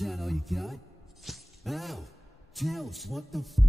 That all oh, you got? Oh, tell us what the f-